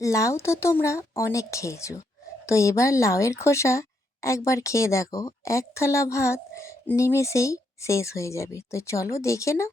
লাউ তো তোমরা অনেক খেয়েছো। তো এবার লাউয়ের খোসা একবার খেয়ে দেখো, এক থালা ভাত নিমেষেই শেষ হয়ে যাবে। তো চলো দেখে নাও।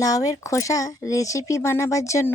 লাউয়ের খোসা রেসিপি বানাবার জন্য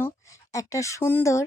একটা সুন্দর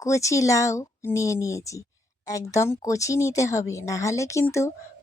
কচি লাউ নিয়ে নিয়েছি। একদম কচি নিতে হবে, না হলে কিন্তু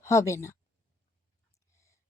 হবে না।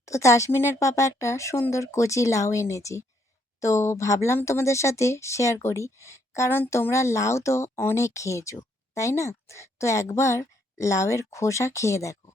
তো তাসমিনের পাপা একটা সুন্দর কচি লাউ এনেছি। তো ভাবলাম তোমাদের সাথে শেয়ার করি। কারণ তোমরা লাউ তো অনেক খেয়েছো, তাই না? তো একবার লাউয়ের খোসা খেয়ে দেখো,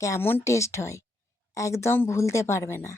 কেমন টেস্ট হয়। একদম ভুলতে পারবে না।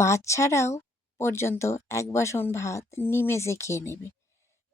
বাচ্চারাও পর্যন্ত এক বাসন ভাত নিমেষে খেয়ে নেবে।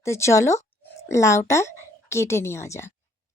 তো চলো লাউটা কেটে নেওয়া যাক।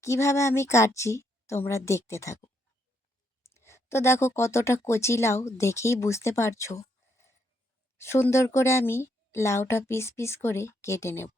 কীভাবে আমি কাটছি তোমরা দেখতে থাকো। তো দেখো কতটা কচি লাউ, দেখেই বুঝতে পারছ। সুন্দর করে আমি লাউটা পিস পিস করে কেটে নেব।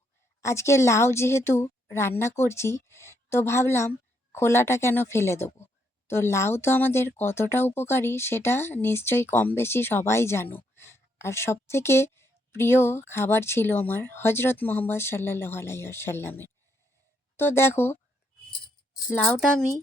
আজকে লাউ যেহেতু রান্না করছি, তো ভাবলাম খোলাটা কেন ফেলে দেবো? তো লাউ তো আমাদের কতটা উপকারী সেটা নিশ্চয়ই কম বেশি সবাই জানো। আর সব থেকে প্রিয় খাবার ছিল আমার হজরত মোহাম্মদ সাল্লাহ আলাইসাল্লামের তো দেখো, লাউটা আমি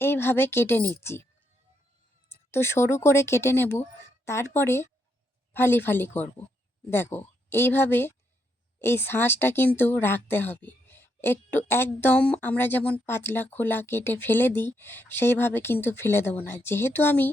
এইভাবে কেটে নিচ্ছি। তো সরু করে কেটে নেব, তারপরে ফালি ফালি করব। দেখো, এইভাবে এই শাঁসটা কিন্তু রাখতে হবে। একটু একদম আমরা যেমন পাতলা খোলা কেটে ফেলে দিই, সেইভাবে কিন্তু ফেলে দেবো না। যেহেতু আমি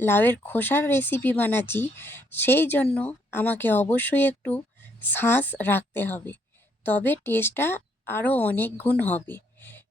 লাউয়ের খোসার রেসিপি বানাচ্ছি, সেই জন্য আমাকে অবশ্যই একটু শাঁস রাখতে হবে। তবে টেস্টটা আরও অনেক গুণ হবে।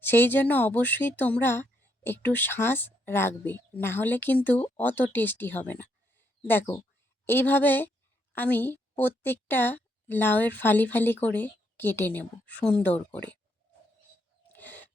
সেই জন্য অবশ্যই তোমরা একটু শাঁস রাখবে না হলে কিন্তু অত টেস্টি হবে না। দেখো এইভাবে আমি প্রত্যেকটা লাউয়ের ফালি ফালি করে কেটে নেব, সুন্দর করে।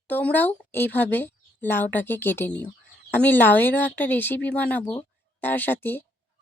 তোমরাও এইভাবে লাউটাকে কেটে নিও। আমি লাউয়েরও একটা রেসিপি বানাবো, তার সাথে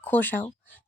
খোসাও।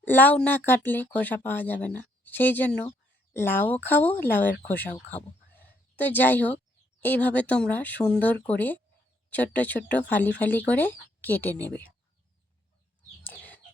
লাউ না কাটলে খোসা পাওয়া যাবে না, সেই জন্য লাউও খাব, লাউয়ের খোসাও খাব। তো যাই হোক, এইভাবে তোমরা সুন্দর করে ছোট্ট ছোট্ট ফালি ফালি করে কেটে নেবে।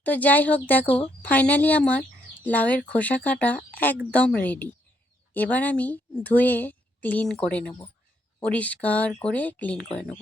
তো যাই হোক, দেখো ফাইনালি আমার লাউয়ের খোসা কাটা একদম রেডি এবার আমি ধুয়ে ক্লিন করে নেব। পরিষ্কার করে ক্লিন করে নেব।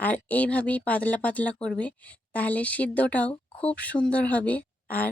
আর এইভাবেই পাতলা পাতলা করবে, তাহলে সিদ্ধটাও খুব সুন্দর হবে আর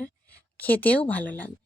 খেতেও ভালো লাগবে।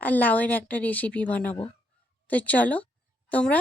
আর লাউয়ের একটা রেসিপি বানাবো। তো চলো, তোমরা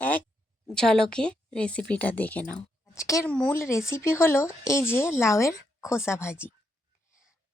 এক ঝলকে রেসিপিটা দেখে নাও। আজকের মূল রেসিপি হলো এই যে লাউয়ের খোসা ভাজি।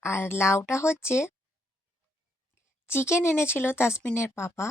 আর লাউটা হচ্ছে চিকেন এনেছিল তাসমিনের পাপা।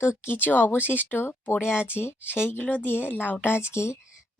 তো কিছু অবশিষ্ট পড়ে আছে, সেইগুলো দিয়ে লাউটা আজকে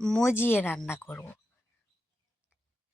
মজিয়ে রান্না করব।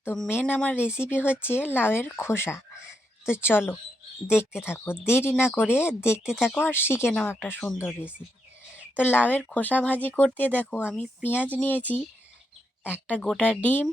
তো মেন আমার রেসিপি হচ্ছে লাউয়ের খোসা। তো চলো, দেখতে থাকো। দেরি না করে দেখতে থাকো আর শিখে নাও একটা সুন্দর রেসিপি তো লাউয়ের খোসা ভাজি করতে দেখো, আমি পেঁয়াজ নিয়েছি, একটা গোটা ডিম,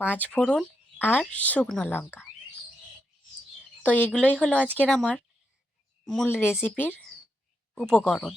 পাঁচ ফোড়ন আর শুকনো লঙ্কা। তো এগুলোই হলো আজকের আমার মূল রেসিপির উপকরণ।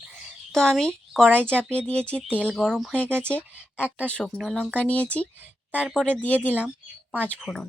তো আমি কড়াই চাপিয়ে দিয়েছি, তেল গরম হয়ে গেছে, একটা শুকনো লঙ্কা নিয়েছি, তারপরে দিয়ে দিলাম পাঁচ ফোড়ন।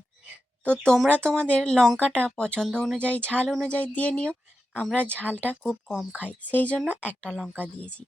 তো তোমরা তোমাদের লঙ্কাটা পছন্দ অনুযায়ী, ঝাল অনুযায়ী দিয়ে নিও, আমরা ঝালটা খুব কম খাই, সেই জন্য একটা লঙ্কা দিয়েছি।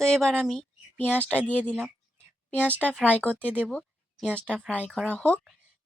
তো এবার আমি পেঁয়াজটা দিয়ে দিলাম। পেঁয়াজটা ফ্রাই করতে দেব, পেঁয়াজটা ফ্রাই করা হোক,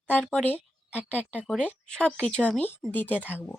তারপরে একটা একটা করে সব কিছু আমি দিতে থাকব।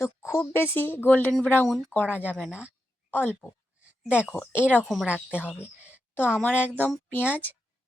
তো খুব বেশি গোল্ডেন ব্রাউন করা যাবে না, অল্প। দেখো, এরকম রাখতে হবে। তো আমার একদম পেঁয়াজ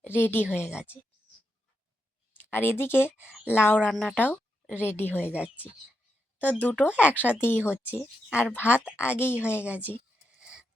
রেডি হয়ে গেছে। আর এদিকে লাউ রান্নাটাও রেডি হয়ে যাচ্ছে। তো দুটো একসাথেই হচ্ছে। আর ভাত আগেই হয়ে গেছে।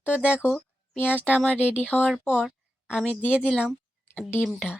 তো দেখো, পেঁয়াজটা আমার রেডি হওয়ার পর আমি দিয়ে দিলাম ডিমটা।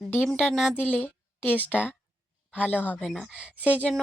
ডিমটা না দিলে টেস্টটা ভালো হবে না। সেই জন্য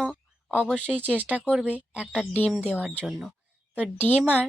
অবশ্যই চেষ্টা করবে একটা ডিম দেওয়ার জন্য। তো ডিম আর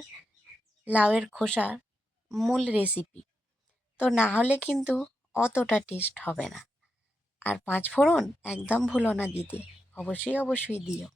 লাউয়ের খোসার মূল রেসিপি তো না হলে কিন্তু অতটা টেস্ট হবে না। আর পাঁচ ফোড়ন একদম ভুলো না দিতে। অবশ্যই অবশ্যই দিও।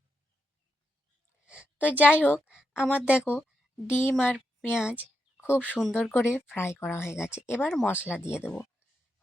তো যাই হোক, আমার দেখো ডিম আর পেঁয়াজ খুব সুন্দর করে ফ্রাই করা হয়ে গেছে। এবার মশলা দিয়ে দেবো।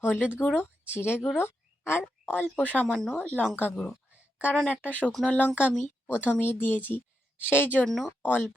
হলুদ গুঁড়ো, জিরে গুঁড়ো আর অল্প সামান্য লঙ্কা গুঁড়ো। কারণ একটা শুকনো লঙ্কা আমি প্রথমেই দিয়েছি, সেই জন্য অল্প।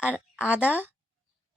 আর আদা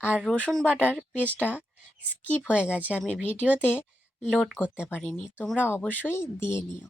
আর রসুন বাটার পেস্টটা স্কিপ হয়ে গেছে, আমি ভিডিওতে লোড করতে পারিনি। তোমরা অবশ্যই দিয়ে নিও।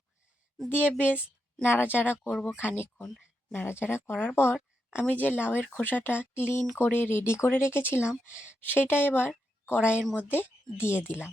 দিয়ে বেশ নাড়াচাড়া করব খানিকক্ষণ। নাড়াচাড়া করার পর আমি যে লাউয়ের খোসাটা ক্লিন করে রেডি করে রেখেছিলাম, সেটা এবার কড়াইয়ের মধ্যে দিয়ে দিলাম।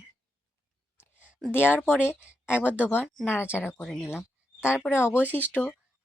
দেওয়ার পরে একবার দুবার নাড়াচাড়া করে নিলাম। তারপরে অবশিষ্ট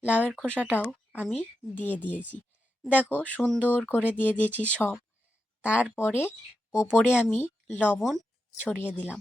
লাউয়ের খোসাটাও আমি দিয়ে দিয়েছি। দেখো সুন্দর করে দিয়ে দিয়েছি সব। তারপরে ওপরে আমি লবণ ছড়িয়ে দিলাম।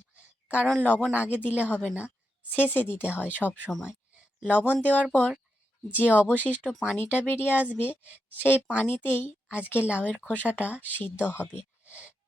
কারণ লবণ আগে দিলে হবে না, শেষে দিতে হয় সব সময়। লবণ দেওয়ার পর যে অবশিষ্ট পানিটা বেরিয়ে আসবে, সেই পানিতেই আজকে লাউয়ের খোসাটা সিদ্ধ হবে।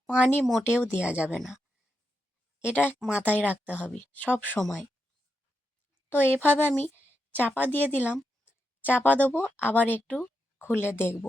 পানি মোটেও দেওয়া যাবে না। এটা মাথায় রাখতে হবে সব সময়। তো এভাবে আমি চাপা দিয়ে দিলাম। চাপা দেবো, আবার একটু খুলে দেখব।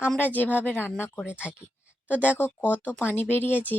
আমরা যেভাবে রান্না করে থাকি। তো দেখো কত পানি বেরিয়েছে,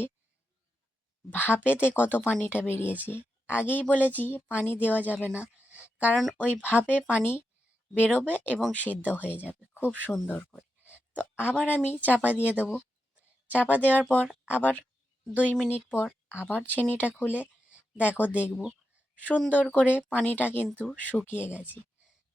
ভাপেতে কত পানিটা বেরিয়েছে। আগেই বলেছি পানি দেওয়া যাবে না। কারণ ওই ভাপে পানি বেরোবে এবং সিদ্ধ হয়ে যাবে। খুব সুন্দর করে। তো আবার আমি চাপা দিয়ে দেবো। চাপা দেওয়ার পর আবার দুই মিনিট পর আবার ছেনিটা খুলে দেখো দেখব। সুন্দর করে পানিটা কিন্তু শুকিয়ে গেছে।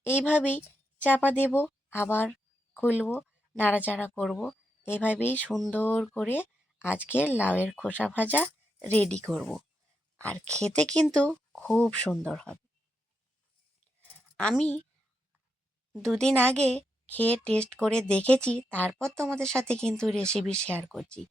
এইভাবেই চাপা দেব, আবার খুলব, নাড়াচাড়া করব। এভাবেই সুন্দর করে আজকে লাউয়ের খোসা ভাজা রেডি করব। আর খেতে কিন্তু খুব সুন্দর হবে। আমি দুদিন আগে খেয়ে টেস্ট করে দেখেছি, তারপর তোমাদের সাথে কিন্তু রেসিপি শেয়ার করছি।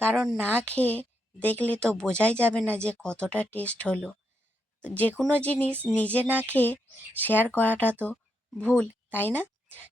কারণ না খেয়ে দেখলে তো বোঝাই যাবে না যে কতটা টেস্ট হলো। যে কোনো জিনিস নিজে না খেয়ে শেয়ার করাটা তো ভুল, তাই না?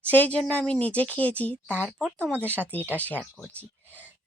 সেই জন্য আমি নিজে খেয়েছি, তারপর তোমাদের সাথে এটা শেয়ার করছি।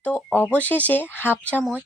তো অবশেষে হাফ চামচ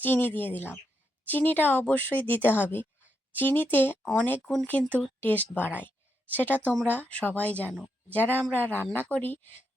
চিনি দিয়ে দিলাম। চিনিটা অবশ্যই দিতে হবে। চিনিতে অনেক গুণ কিন্তু টেস্ট বাড়ায়। সেটা তোমরা সবাই জানো। যারা আমরা রান্না করি,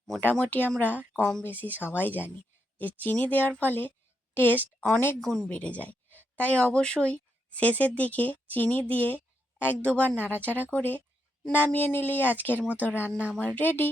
মোটামুটি আমরা কম বেশি সবাই জানি যে চিনি দেওয়ার ফলে টেস্ট অনেক গুণ বেড়ে যায়। তাই অবশ্যই শেষের দিকে চিনি দিয়ে এক দুবার নাড়াচাড়া করে নামিয়ে নিলেই আজকের মতো রান্না আমার রেডি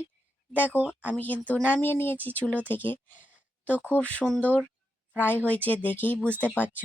দেখো, আমি কিন্তু নামিয়ে নিয়েছি চুলো থেকে। তো খুব সুন্দর ফ্রাই হয়েছে দেখেই বুঝতে পারছ।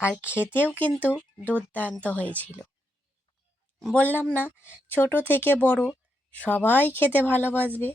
আর খেতেও কিন্তু দুর্দান্ত হয়েছিল। বললাম, না, ছোট থেকে বড় সবাই খেতে ভালোবাসবে।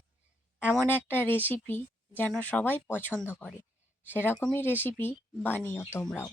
এমন একটা রেসিপি যেন সবাই পছন্দ করে। সেরকমই রেসিপি বানিও তোমরাও।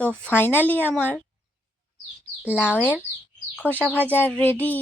তো ফাইনালি আমার লাউয়ের খোসা ভাজা রেডি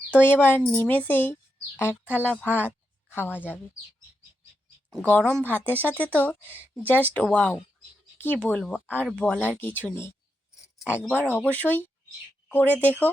তো এবার নিমেষেই এক থালা ভাত খাওয়া যাবে। গরম ভাতের সাথে তো জাস্ট ওয়াও কি বলব? আর বলার কিছু নেই। একবার অবশ্যই করে দেখো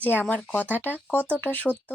যে আমার কথাটা কতটা সত্য।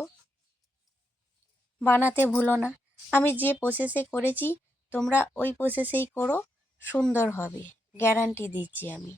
বানাতে ভুলো না। আমি যে প্রসেসে করেছি, তোমরা ওই প্রসেসেই করো, সুন্দর হবে। গ্যারান্টি দিচ্ছি আমি।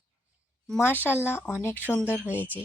মাশাল্লাহ অনেক সুন্দর হয়েছে।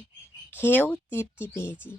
খেয়েও তৃপ্তি পেয়েছি।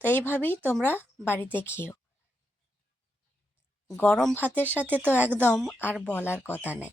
তো এইভাবেই তোমরা বাড়িতে খেও। গরম ভাতের সাথে তো একদম আর বলার কথা নেই।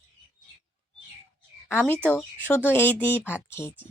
আমি তো শুধু এই দিয়েই ভাত খেয়েছি।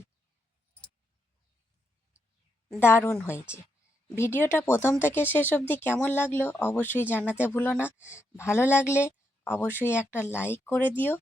দারুণ হয়েছে। ভিডিওটা প্রথম থেকে শেষ অবধি কেমন লাগল অবশ্যই জানাতে ভুলো না। ভালো লাগলে অবশ্যই একটা লাইক করে দিও।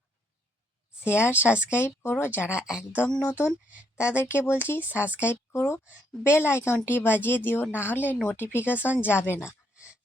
শেয়ার, সাবস্ক্রাইব করো। যারা একদম নতুন, তাদেরকে বলছি সাবস্ক্রাইব করো। বেল আইকনটি বাজিয়ে দিও, না হলে নোটিফিকেশন যাবে না।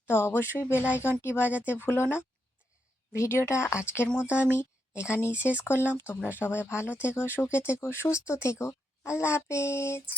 তো অবশ্যই বেল আইকনটি বাজাতে ভুলো না। ভিডিওটা আজকের মতো আমি এখানেই শেষ করলাম। তোমরা সবাই ভালো থেকো সুখে থেকো সুস্থ থেকো। আল্লাহ হাফেজ।